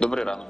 Добрий ранок.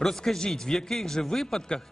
Розкажіть, в яких же випадках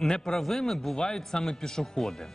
неправими бувають саме пішоходи?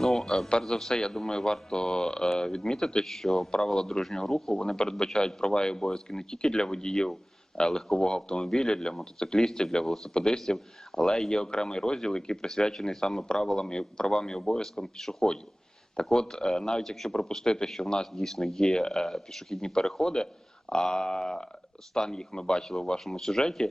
Ну, е, перш за все, я думаю, варто е, відмітити, що правила дорожнього руху вони передбачають права і обов'язки не тільки для водіїв е, легкового автомобіля, для мотоциклістів, для велосипедистів, але є окремий розділ, який присвячений саме правилам і правам і обов'язкам пішоходів. Так, от, навіть якщо припустити, що в нас дійсно є пішохідні переходи, а стан їх ми бачили у вашому сюжеті.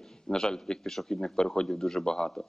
На жаль, таких пішохідних переходів дуже багато.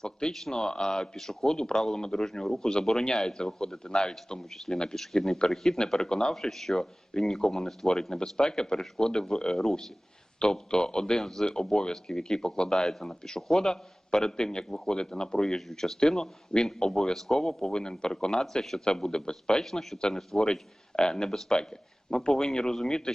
Фактично, пішоходу правилами дорожнього руху забороняється виходити навіть в тому числі на пішохідний перехід, не переконавшись, що він нікому не створить небезпеки, перешкоди в е, русі. Тобто, один з обов'язків, який покладається на пішохода, перед тим як виходити на проїжджу частину, він обов'язково повинен переконатися, що це буде безпечно, що це не створить е, небезпеки. Ми повинні розуміти,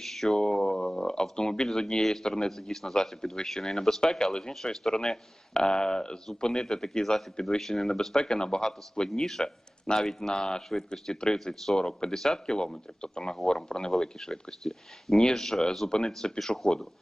що автомобіль з однієї сторони це дійсно засіб підвищеної небезпеки, але з іншої сторони е, зупинити такий засіб підвищеної небезпеки набагато складніше, навіть на швидкості 30, 40, 50 кілометрів, тобто ми говоримо про невеликі швидкості, ніж е, зупинитися пішоходу.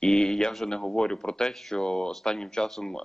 І я вже не говорю про те, що останнім часом е,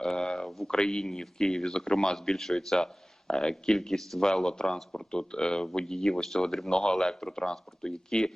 в Україні, в Києві, зокрема, збільшується е, кількість велотранспорту, е, водіїв ось цього дрібного електротранспорту, які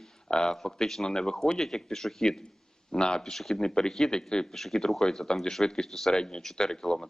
фактично не виходять як пішохід на пішохідний перехід, як пішохід рухається там зі швидкістю середньої 4 км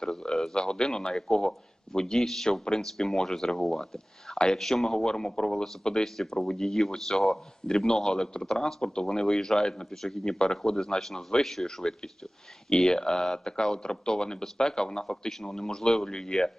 за годину, на якого водій ще в принципі може зреагувати. А якщо ми говоримо про велосипедистів, про водіїв цього дрібного електротранспорту, вони виїжджають на пішохідні переходи значно з вищою швидкістю, і е, така от раптова небезпека вона фактично унеможливлює.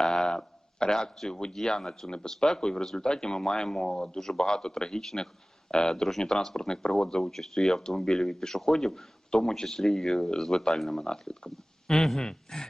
Е, Реакцію водія на цю небезпеку, і в результаті ми маємо дуже багато трагічних е, дорожньо-транспортних пригод за участю і автомобілів і пішоходів, в тому числі і е, з летальними наслідками. Угу.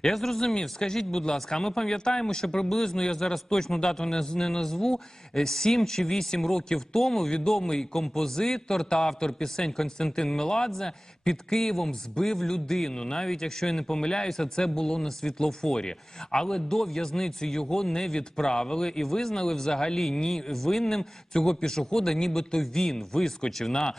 Я зрозумів. Скажіть, будь ласка, ми пам'ятаємо, що приблизно я зараз точну дату не, не назву. е, Сім чи вісім років тому відомий композитор та автор пісень Константин Меладзе під Києвом збив людину. Навіть якщо я не помиляюся, це було на світлофорі. Але до в'язниці його не відправили і визнали взагалі ні винним цього пішохода, нібито він вискочив на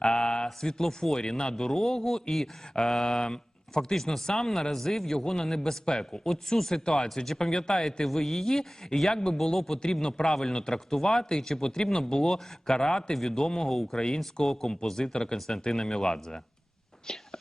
а, світлофорі на дорогу і. А, Фактично сам наразив його на небезпеку. Оцю ситуацію чи пам'ятаєте ви її, і як би було потрібно правильно трактувати, і чи потрібно було карати відомого українського композитора Константина Міладзе?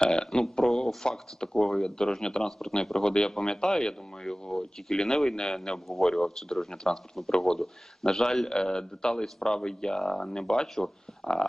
Е, Ну про факт такої дорожньо-транспортної пригоди я пам'ятаю. Я думаю, його тільки лінивий не, не обговорював цю дорожньо-транспортну пригоду. На жаль, е, деталей справи я не бачу,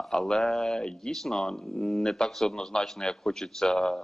але дійсно не так все однозначно, як хочеться, е,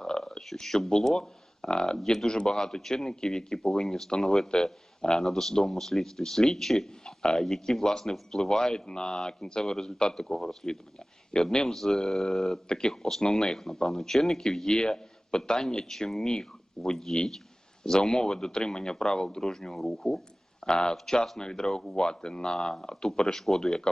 що- щоб було. Е, Є дуже багато чинників, які повинні встановити е, на досудовому слідстві слідчі, е, які власне впливають на кінцевий результат такого розслідування. І одним з е, таких основних, напевно, чинників є питання, чи міг водій за умови дотримання правил дорожнього руху е, вчасно відреагувати на ту перешкоду, яка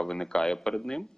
виникає перед ним,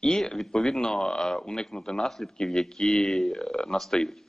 і відповідно е, уникнути наслідків, які е, настають.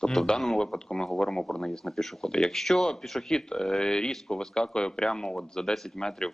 Тобто, в даному випадку ми говоримо про наїзд на пішохода. Якщо пішохід е, різко вискакує прямо от за 10 метрів е,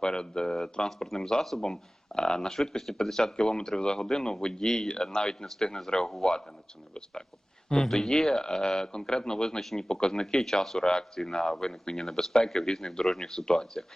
перед е, транспортним засобом е, на швидкості 50 км за годину, водій е, навіть не встигне зреагувати на цю небезпеку. Тобто є е, конкретно визначені показники часу реакції на виникнення небезпеки в різних дорожніх ситуаціях.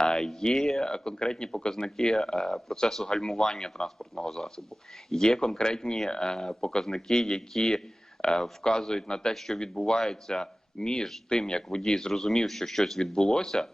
Е, Є конкретні показники е, процесу гальмування транспортного засобу. Є конкретні е, показники, які е, вказують на те, що відбувається між тим, як водій зрозумів, що щось відбулося,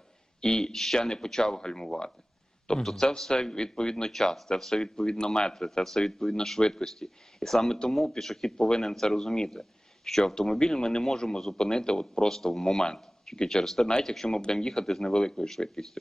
і ще не почав гальмувати. Тобто, це все відповідно час, це все відповідно метри, це все відповідно швидкості. І саме тому пішохід повинен це розуміти, що автомобіль ми не можемо зупинити от просто в момент, тільки через те, навіть якщо ми будемо їхати з невеликою швидкістю.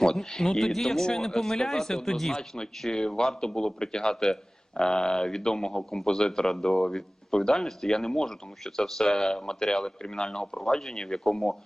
От. Ну І тоді, якщо я не е, помиляюся, тоді однозначно, чи варто було притягати е, відомого композитора до відповідальності, я не можу, тому що це все матеріали кримінального провадження, в якому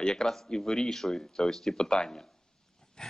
якраз і вирішуються ось ці питання.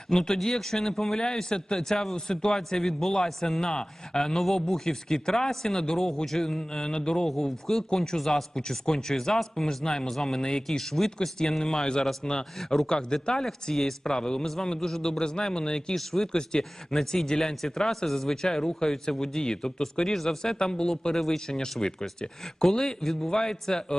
Ну тоді, якщо я не помиляюся, ця ситуація відбулася на е, Новобухівській трасі на дорогу чи е, на дорогу в кончу заспу чи з кончої заспи. Ми ж знаємо з вами на якій швидкості. Я не маю зараз на руках деталях цієї справи. Але ми з вами дуже добре знаємо на якій швидкості на цій ділянці траси зазвичай рухаються водії. Тобто, скоріш за все, там було перевищення швидкості. Коли відбувається е,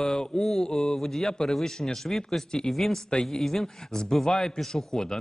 у е, водія перевищення швидкості, і він стає, і він збиває пішохода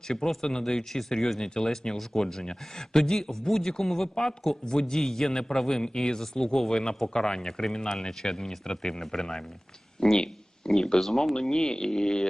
чи просто надаючи серйозні тілесні ушкодження. Тоді в будь-якому випадку водій є неправим і заслуговує на покарання кримінальне чи адміністративне, принаймні. Ні, ні, безумовно, ні. І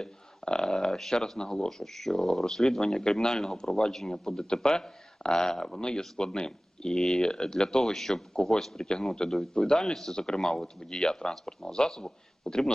е, ще раз наголошую, що розслідування кримінального провадження по ДТП е, воно є складним. І для того, щоб когось притягнути до відповідальності, зокрема от водія транспортного засобу, потрібно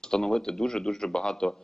встановити дуже дуже багато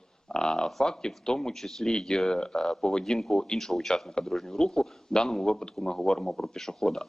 фактів, в тому числі й е, поведінку іншого учасника дорожнього руху. В даному випадку ми говоримо про пішохода.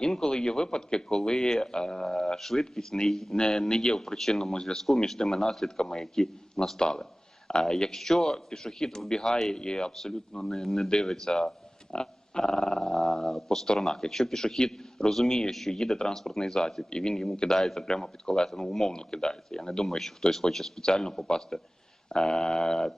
Інколи є випадки, коли е, швидкість не, є в причинному зв'язку між тими наслідками, які настали. Якщо пішохід вибігає і абсолютно не, дивиться по сторонах, якщо пішохід розуміє, що їде транспортний засіб, і він йому кидається прямо під колеса, ну умовно кидається. Я не думаю, що хтось хоче спеціально попасти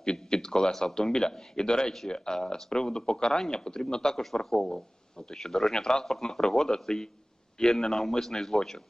під, під колеса автомобіля. І до речі, е, з приводу покарання потрібно також враховувати, що дорожньо-транспортна пригода це є ненавмисний злочин.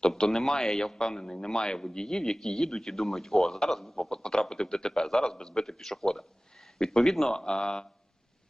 Тобто немає, я впевнений, немає водіїв, які їдуть і думають, о, зараз би потрапити в ДТП, зараз би збити пішохода. Відповідно,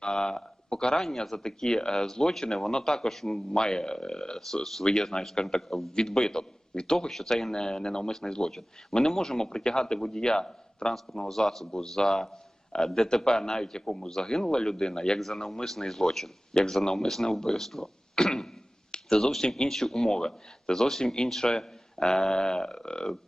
а, покарання за такі е, злочини, воно також має е, своє, знаєш, скажімо так, відбиток від того, що це є не- ненавмисний злочин. Ми не можемо притягати водія транспортного засобу за е, ДТП, навіть якому загинула людина, як за навмисний злочин, як за навмисне вбивство. Це зовсім інші умови, це зовсім інше е, е,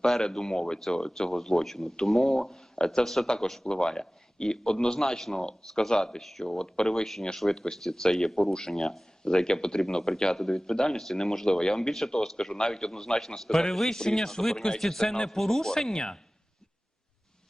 передумови цього, цього злочину. Тому це все також впливає. І однозначно сказати, що от перевищення швидкості це є порушення, за яке потрібно притягати до відповідальності, неможливо. Я вам більше того скажу, навіть однозначно сказати, Перевищення швидкості це не порушення.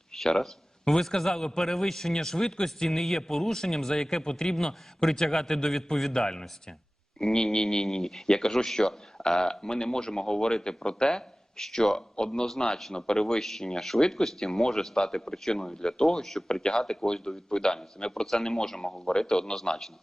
Ще раз. Ви сказали, перевищення швидкості не є порушенням, за яке потрібно притягати до відповідальності. Ні, ні, ні, ні. Я кажу, що е, ми не можемо говорити про те, що однозначно перевищення швидкості може стати причиною для того, щоб притягати когось до відповідальності. Ми про це не можемо говорити однозначно.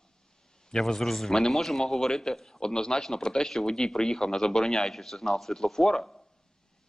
Я вас зрозумів. Ми не можемо говорити однозначно про те, що водій приїхав на забороняючий сигнал світлофора,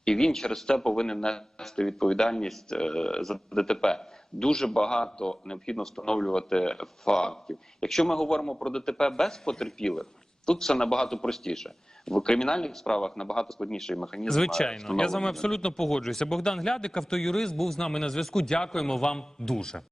і він через це повинен нести відповідальність е, за ДТП. Дуже багато необхідно встановлювати фактів. Якщо ми говоримо про ДТП без потерпілих, тут все набагато простіше. В кримінальних справах набагато складніший механізм. Звичайно, я з вами абсолютно погоджуюся. Богдан Глядик, автоюрист, був з нами на зв'язку. Дякуємо вам дуже.